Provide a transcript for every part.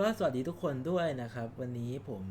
ก็สวัสดีทุกคนด้วยนะครับ วันนี้ผม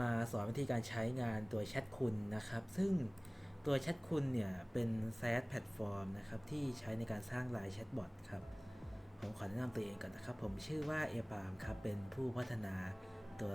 มาสอนวิธีการใช้งานตัวแชทคุณนะครับ ซึ่งตัวแชทคุณเนี่ยเป็น SaaS แพลตฟอร์มนะครับที่ใช้ในการสร้างไลน์แชทบอทครับ ผมขอแนะนำตัวเองก่อนนะครับ ผมชื่อว่าเอปามครับ เป็นผู้พัฒนาตัว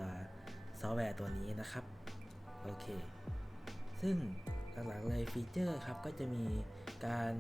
ซอฟต์แวร์ตัวนี้นะครับ โอเค ซึ่งหลักๆเลยฟีเจอร์ครับก็จะมีการ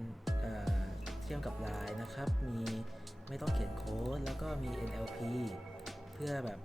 เชื่อมกับ Line นะครับ มีไม่ต้องเขียนโค้ด แล้วก็มี NLP เพื่อแบบ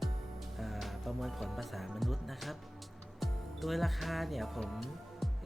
ประมวลผลภาษามนุษย์นะครับ โดยราคาเนี่ยผม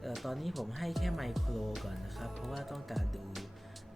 ออตอนนี้ผมให้แค่ไมโครก่อนนะครับ เพราะว่าต้องการดู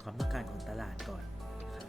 ความต้องการของตลาดก่อนครับ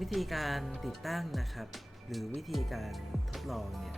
วิธีการติดตั้งนะครับ หรือวิธีการทดลองเนี่ย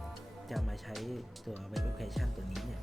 จะมาใช้ตัวแอปพลิเคชันตัวนี้เนี่ย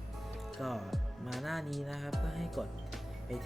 ก็มาหน้านี้นะครับก็ให้กด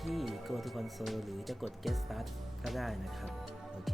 ที่ go to console หรือจะกด get start ก็ได้นะครับ โอเค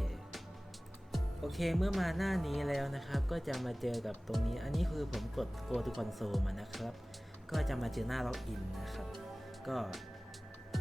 โอเค เมื่อมาหน้านี้แล้วนะครับ ก็จะมาเจอกับตรงนี้ อันนี้คือผมกด go to console มานะครับ ก็จะมาเจอหน้า login นะครับ ก็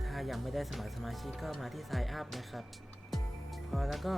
ถ้ายังไม่ได้สมัครสมาชิกก็มาที่ sign up นะครับ พอแล้วก็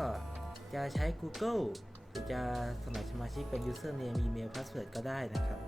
จะใช้ Google หรือจะสมัครสมาชิกเป็น username email password ก็ได้นะครับ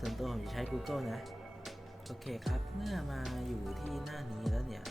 ส่วนตัวผมจะใช้ Google นะ โอเคครับ เมื่อมาอยู่ที่หน้านี้แล้วเนี่ย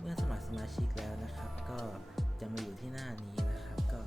เมื่อสมัครสมาชิกแล้วนะครับ ก็จะมาอยู่ที่หน้านี้นะครับ ก็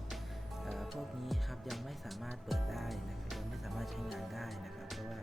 เอ่อพวกนี้ครับยังไม่สามารถเปิดได้นะครับยังไม่สามารถใช้งานได้นะครับ เพราะว่า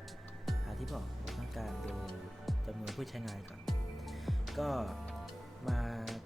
อาที่บอกผมต้องการดูจำนวนผู้ใช้งานก่อน ก็มา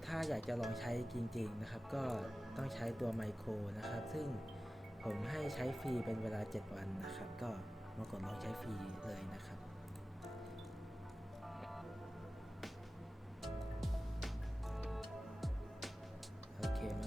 ถ้าอยากจะลองใช้จริง ๆนะครับ ก็ต้องใช้ตัวไมโครนะครับ ซึ่งผมให้ใช้ฟรีเป็นเวลา 7 วันนะครับ ก็มากดลองใช้ฟรีเลยนะครับ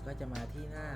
ก็จะมาที่หน้า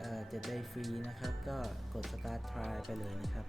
เอ่อ7 day ฟรีนะครับ ก็กด start try ไปเลยนะครับ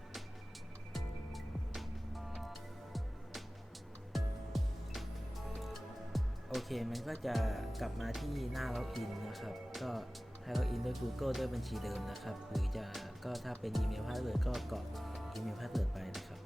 โอเค มันก็จะกลับมาที่หน้าล็อกอินนะครับ ก็ให้ล็อกอินด้วย Google ด้วยบัญชีเดิมนะครับ หรือจะก็ถ้าเป็นอีเมลพาสเวิร์ดก็กรอกอีเมลพาสเวิร์ดไปนะครับ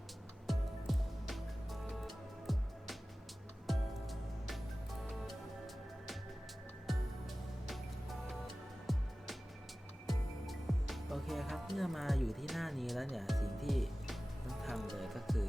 ก็คือ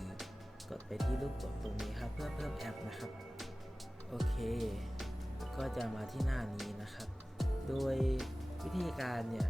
กดไปที่รูปกดตรงนี้ครับ เพื่อเพิ่มแอปนะครับ โอเค ก็จะมาที่หน้านี้นะครับ โดยวิธีการเนี่ย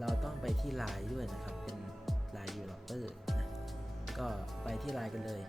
เราต้องไปที่ไลน์ด้วยนะครับ เป็นไลน์ Developer นะก็ไปที่ไลน์กันเลย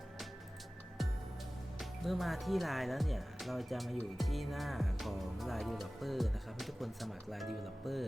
เมื่อมาที่ไลน์แล้วเนี่ยเราจะมาอยู่ที่หน้าของไลน์ Developer นะครับให้ทุกคนสมัครไลน์ Developer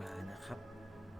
มานะครับ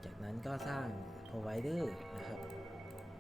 จากนั้นก็สร้าง provider นะครับ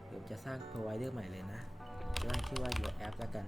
เดี๋ยวจะสร้าง provider ใหม่เลยนะจะตั้งชื่อว่า your app แล้วกัน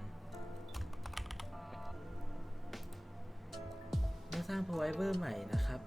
เมื่อสร้าง provider ใหม่นะครับ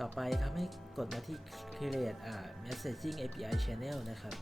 ต่อไปครับให้กดมาที่ create อ่า messaging API channel นะครับ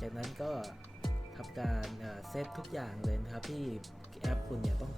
จากนั้นก็ทำการเซตทุกอย่างเลยนะครับที่แอปคุณเนี่ยต้อง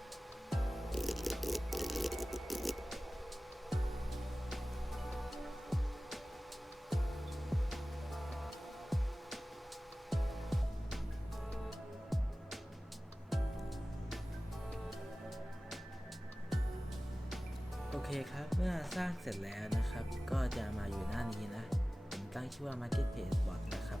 เคครับ เมื่อสร้างเสร็จแล้วนะครับ ก็จะมาอยู่หน้านี้นะ ผมตั้งชื่อว่า Marketplace Bot นะครับ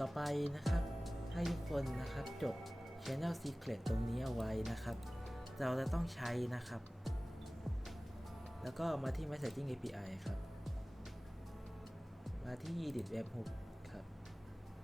ต่อไปนะครับ ให้ทุกคนนะครับจด Channel Secret ตรงนี้เอาไว้นะครับ เราจะต้องใช้นะครับ แล้วก็มาที่ Messaging API ครับ มาที่ Edit Webhook ครับ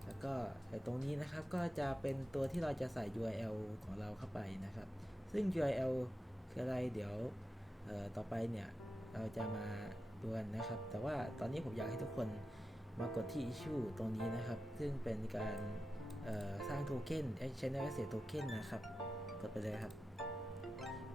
แล้วก็ไอตรงนี้นะครับก็จะเป็นตัวที่เราจะใส่ URL ของเราเข้าไปนะครับ ซึ่ง URL คืออะไรเดี๋ยว ต่อไปเนี่ยเราจะมาดูกันนะครับ แต่ว่าตอนนี้ผมอยากให้ทุกคนมากดที่ issue ตรงนี้นะครับ ซึ่งเป็นการสร้างโทเค็น channel access token นะครับ กดไปเลยครับ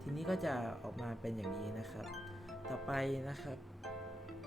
ทีนี้ก็จะออกมาเป็นอย่างนี้นะครับ ต่อไปนะครับ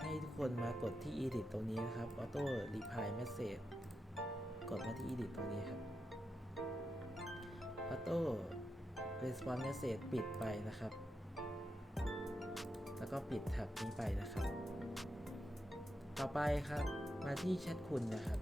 ให้ทุกคนมากดที่ edit ตรงนี้นะครับ auto reply message กดมาที่ edit ตรงนี้ครับ auto response message ปิดไปนะครับ แล้วก็ปิดแท็บนี้ไปนะครับ ต่อไปครับมาที่แชทคุณนะครับ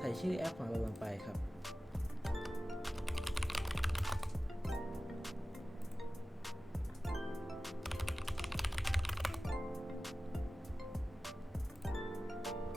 ใส่ชื่อแอปของเราลงไปครับ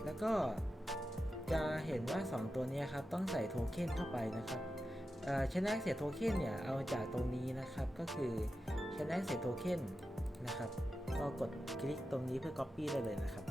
แล้วก็จะเห็นว่า 2 ตัวนี้ครับต้องใส่โทเค็นเข้าไปนะครับชนะเสียโทเค็นเนี่ยเอาจากตรงนี้นะครับก็คือชนะเสียโทเค็น นะครับ ก็กดคลิกตรงนี้เพื่อ Copy ได้เลยนะครับ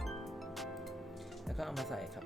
แล้วก็เอามาใส่ครับ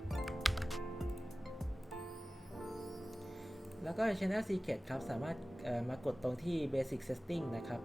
แล้วก็ Channel Secret ครับ สามารถเอ่อมากดตรงที่ Basic Setting นะครับ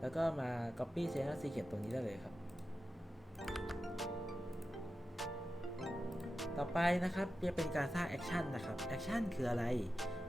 แล้วก็มา Copy Channel Secret ตรงนี้ได้เลยครับ ต่อไปนะครับจะเป็นการสร้างแอคชั่นนะครับ แอคชั่นคืออะไร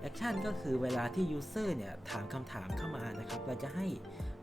แอคชั่นก็คือเวลาที่ User เนี่ยถามคำถามเข้ามานะครับ เราจะให้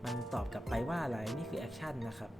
มันตอบกลับไปว่าอะไร นี่คือแอคชั่นนะครับ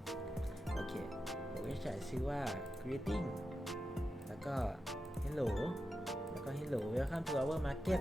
โอเคผมจะใช้ชื่อว่า greeting แล้วก็ hello แล้วก็ hello welcome to our market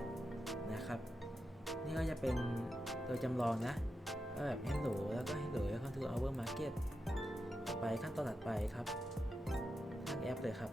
นะครับ นี่ก็จะเป็นตัวจำลองนะก็แบบ hello แล้วก็ hello welcome to our market ต่อไปขั้นตอนถัดไปครับตั้งแอปเลยครับ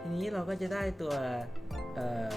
ทีนี้เราก็จะได้ตัวเอ่อ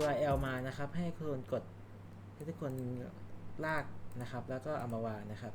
URL มานะครับ ให้ทุกคนกดให้ทุกคน ลากนะครับ แล้วก็เอามาวางนะครับ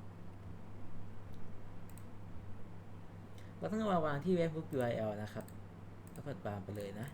เราต้องเอามาวางที่ Facebook URL นะครับ แล้วกดวางไปเลยนะ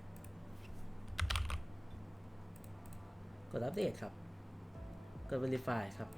กดอัปเดตครับ กด Verify ครับ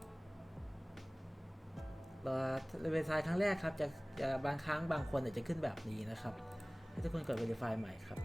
เรอ Verify ครั้งแรกครับจะจะบางครั้งบางคนอาจจะขึ้นแบบนี้นะครับ ให้ทุกคนกด Verify ใหม่ครับ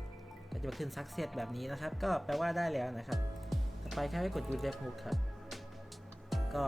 ก็จะมาขึ้น Success แบบนี้นะครับ ก็แปลว่าได้แล้วนะครับ ต่อไปแค่ให้กด Use Webhook ครับ ก็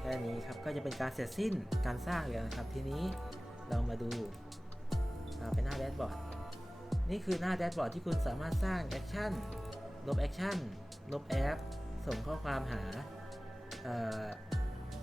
แค่นี้ครับก็จะเป็นการเสร็จสิ้นการสร้างแล้วนะครับ ทีนี้เรามาดูอ่าเป็นหน้าแดชบอร์ดนี่คือหน้าแดชบอร์ดที่คุณสามารถสร้างแอคชั่นลบแอคชั่นลบแอป ส่งข้อความหา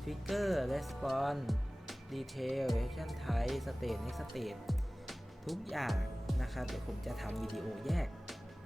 ทริกเกอร์รีสปอนดีเทลแอคชั่นไทป์สเตท next state ทุกอย่างนะครับ เดี๋ยวผมจะทำวิดีโอแยก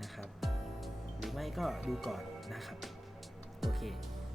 นะครับ หรือไม่ก็ดูก่อนนะครับ โอเค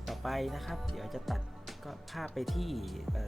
ต่อไปนะครับ เดี๋ยวจะตัดก็ภาพไปที่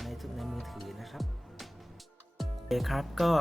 ในในมือถือนะครับโอเคครับก็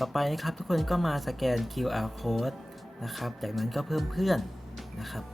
ต่อไปนะครับทุกคนก็มาสแกน QR code นะครับ จากนั้นก็เพิ่มเพื่อนนะครับ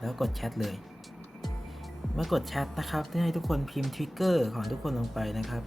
แล้วกดแชทเลย เมื่อกดแชทนะครับให้ทุกคนพิมพ์ทริกเกอร์ของทุกคนลงไปนะครับ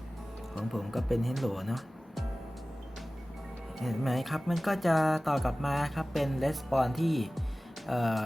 ของผมก็เป็น hello เนาะเห็นไหมครับ มันก็จะต่อกลับมาครับเป็น response ที่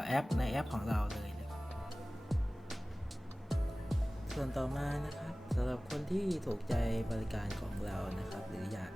แอปในแอปของเราเลย ส่วนต่อมานะครับสำหรับคนที่ถูกใจบริการของเรานะครับ หรืออยาก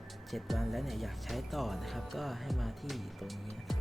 7 วันแล้วเนี่ยอยากใช้ต่อนะครับ ก็ให้มาที่ตรงนี้นะครับ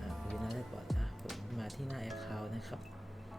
อ่าผมเป็นหน้าแรกก่อนนะผมมาที่หน้า account นะครับ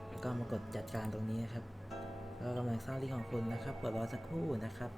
แล้วก็มากดจัดการตรงนี้นะครับเรากำลังสร้างลิงก์ของคุณนะครับกดรอสักครู่นะครับ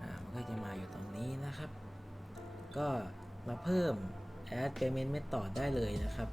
อ่ามันก็จะมาอยู่ตรงนี้นะครับ ก็มาเพิ่ม add payment method ได้เลยนะครับ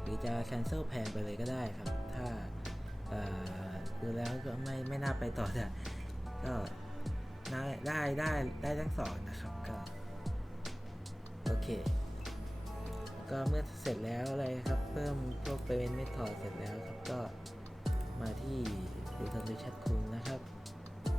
หรือจะ cancel plan ไปเลยก็ได้ครับ ถ้าอ่อ ดูแล้วก็ไม่ไม่น่าไปต่อแต่ก็ได้ได้ได้ได้ทั้งสองนะครับก็โอเค ก็เมื่อเสร็จแล้วอะไรครับ เพิ่มพวก payment method เสร็จแล้วครับก็มาที่ return to chat คุณนะครับ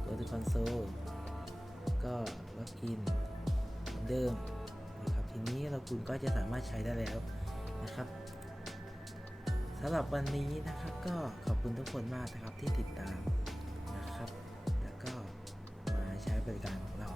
go to console ก็ login เหมือนเดิมนะครับทีนี้เราคุณก็จะสามารถใช้ได้แล้วนะครับำหรับวันนี้นะครับก็ขอบคุณทุกคนมากนะครับที่ติดตามนะครับ แล้วก็มาใช้บริการของเรา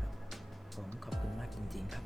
ครับผมขอบคุณมากจริงๆครับ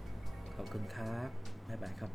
ขอบคุณครับบ๊ายบายครับ